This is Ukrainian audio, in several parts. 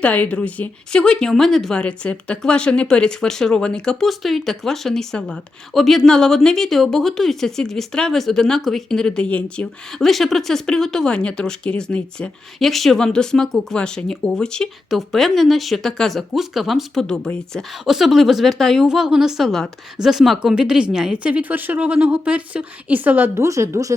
Вітаю, друзі! Сьогодні у мене два рецепти: квашений перець фарширований капустою та квашений салат. Об'єднала в одне відео, бо готуються ці дві страви з одинакових інгредієнтів. Лише процес приготування трошки різниця. Якщо вам до смаку квашені овочі, то впевнена, що така закуска вам сподобається. Особливо звертаю увагу на салат. За смаком відрізняється від фаршированого перцю, і салат дуже-дуже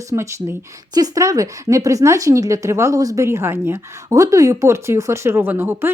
смачний. Ці страви не призначені для тривалого зберігання. Готую порцію фаршированого перцю,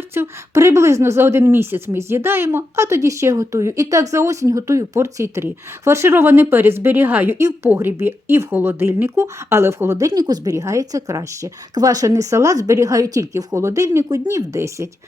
приблизно за один місяць ми з'їдаємо, а тоді ще готую. І так за осінь готую порції три. Фарширований перець зберігаю і в погрібі, і в холодильнику, але в холодильнику зберігається краще. Квашений салат зберігаю тільки в холодильнику днів 10.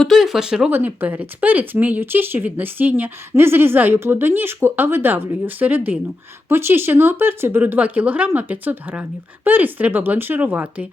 Готую фарширований перець. Перець мию, чищу від насіння, не зрізаю плодоніжку, а видавлюю всередину. Почищеного перцю беру 2 кг 500 г. Перець треба бланширувати.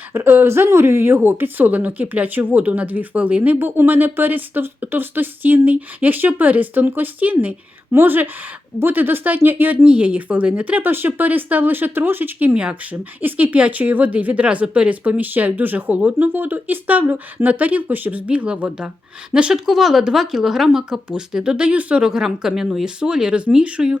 Е, Занурюю його під підсолену киплячу воду на 2 хвилини, бо у мене перець товстостінний. Якщо перець тонкостінний, може бути достатньо і однієї хвилини. Треба, щоб перець став лише трошечки м'якшим. Із кип'ячої води відразу перець поміщаю дуже холодну воду і ставлю на тарілку, щоб збігла вода. Нашаткувала 2 кг капусти, додаю 40 г кам'яної солі, розмішую,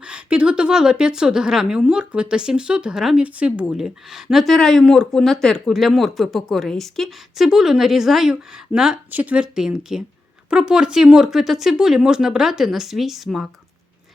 підготувала 500 г моркви та 700 г цибулі. Натираю моркву на терку для моркви по-корейськи, цибулю нарізаю на четвертинки. Пропорції моркви та цибулі можна брати на свій смак.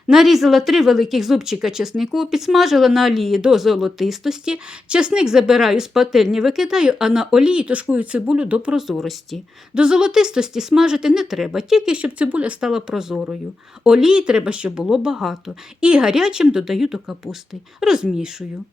Нарізала три великих зубчика чеснику, підсмажила на олії до золотистості. Чесник забираю з пательні, викидаю, а на олії тушкую цибулю до прозорості. До золотистості смажити не треба, тільки щоб цибуля стала прозорою. Олії треба, щоб було багато. І гарячим додаю до капусти. Розмішую.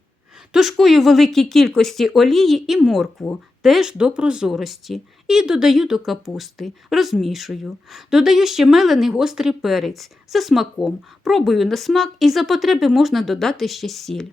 Тушкую в великій кількості олії і моркву, теж до прозорості. І додаю до капусти, розмішую. Додаю ще мелений гострий перець за смаком. Пробую на смак і за потреби можна додати ще сіль.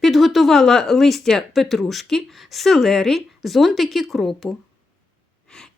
Підготувала листя петрушки, селери, зонтики кропу.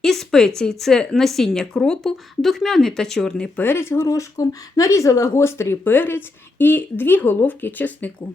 Із спецій це насіння кропу, духмяний та чорний перець горошком, нарізала гострий перець і дві головки чеснику.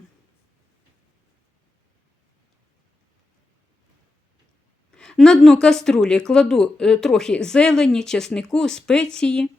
На дно каструлі кладу е, трохи зелені, чеснику, спеції.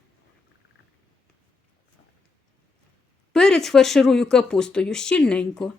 Перець фарширую капустою щільненько.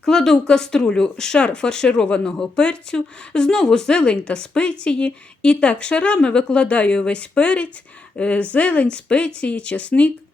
Кладу в каструлю шар фаршированого перцю, знову зелень та спеції, і так шарами викладаю весь перець, е, зелень, спеції, чесник.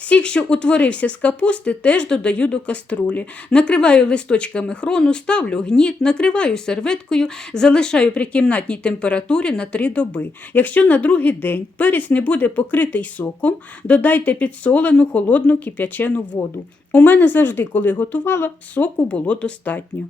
Сік, що утворився з капусти, теж додаю до каструлі. Накриваю листочками хрону, ставлю гніт, накриваю серветкою, залишаю при кімнатній температурі на 3 доби. Якщо на другий день перець не буде покритий соком, додайте підсолену холодну кип'ячену воду. У мене завжди, коли готувала, соку було достатньо.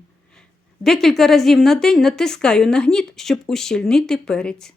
Декілька разів на день натискаю на гніт, щоб ущільнити перець.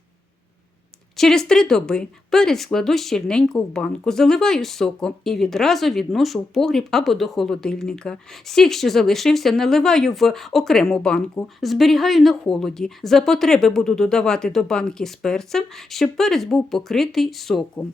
Через три доби перець кладу щільненько в банку, заливаю соком і відразу відношу в погріб або до холодильника. Сік, що залишився, наливаю в окрему банку, зберігаю на холоді. За потреби буду додавати до банки з перцем, щоб перець був покритий соком.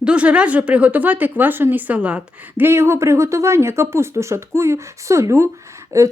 Дуже раджу приготувати квашений салат. Для його приготування капусту шаткую, солю,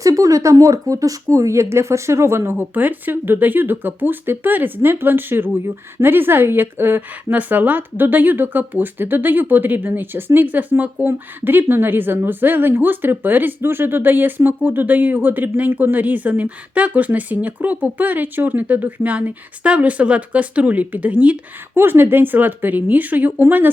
цибулю та моркву тушкую, як для фаршированого перцю, додаю до капусти, перець не бланширую, нарізаю як е, на салат, додаю до капусти, додаю подрібнений часник за смаком, дрібно нарізану зелень, гострий перець дуже додає смаку, додаю його дрібненько нарізаним, також насіння кропу, перець чорний та духмяний. Ставлю салат в каструлі під гніт, кожний день салат перемішую. У мене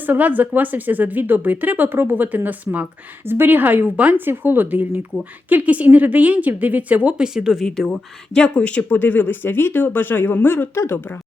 салат заквасився за дві доби. Треба пробувати на смак. Зберігаю в банці в холодильнику. Кількість інгредієнтів дивіться в описі до відео. Дякую, що подивилися відео. Бажаю вам миру та добра.